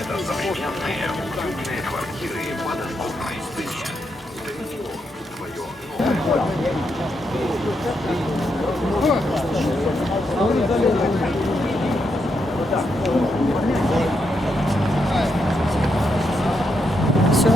Это современные, уютные квартиры по доступной цене. Доминион. Твое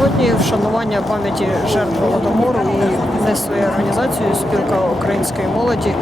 Сьогодні вшанування пам'яті жертв голодомору і ми своєю організацією спілка української молоді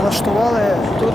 влаштували тут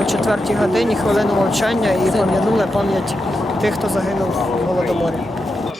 о четвертій годині хвилину мовчання і пам'янули пам'ять тих, хто загинув в голодоморі. На.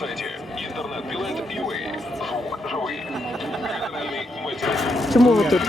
Живий. Чому ви тут?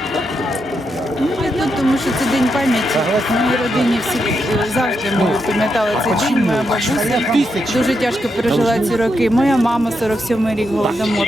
Ну, тому що це день пам'яті. В моїй родині всі е, завжди ми пам'ятали цей день. Моя бабуся дуже тяжко пережила ці роки. Моя мама 47 рік голодомор.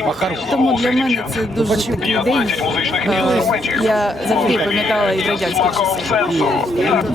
Тому для мене це дуже такий день. Е, Я завжди пам'ятала і радянські часи.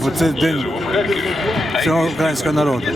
Бо це день всього українського народу.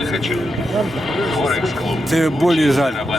Це боль і жаль. А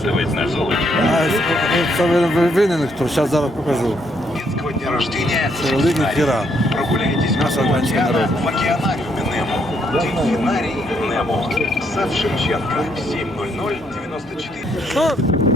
це винен, хто зараз покажу. Детского дня рождения. Прогуляйтесь по Нашего Дельфинарий Немо. Сав Шевченко. 70094. Ну,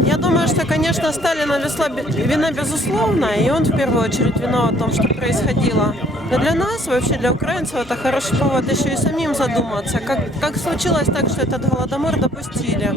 я думаю, что, конечно, Сталина весла вина безусловная, и он в первую очередь виноват в том, что происходило. Но для нас, вообще для украинцев, это хороший повод еще и самим задуматься, как, как случилось так, что этот голодомор допустили,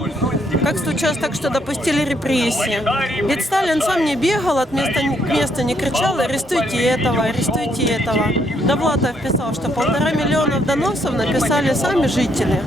как случилось так, что допустили репрессии. Ведь Сталин сам не бегал от места к месту, не кричал «арестуйте этого, арестуйте этого». Довлатов писал, что полтора миллиона доносов написали сами жители.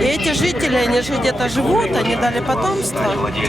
И эти жители, они же где-то живут, они дали потомство.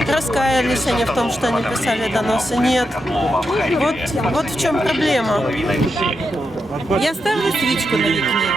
Раскаялись они в том, что они писали доносы? Нет. Вот, вот в чем проблема. Я ставлю свічку на вікні.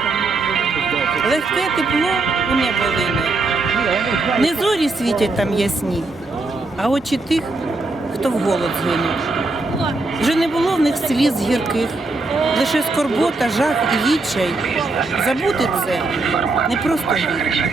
Легке тепло у небо. Не зорі світять там ясні, а очі тих, хто в голод згинув. Вже не було в них сліз гірких, лише скорбота, жах і відчай. Забути це не просто вік,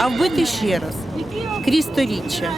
а вбити ще раз, крізь сторіччя.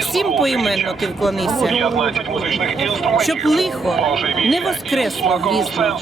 Всім поіменно ти вклонися, 15 музичних інструментів. щоб лихо не воскресло грізно.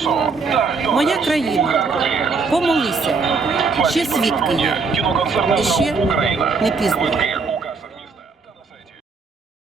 Моя країна, помолися, ще свідки є, і ще не пізно.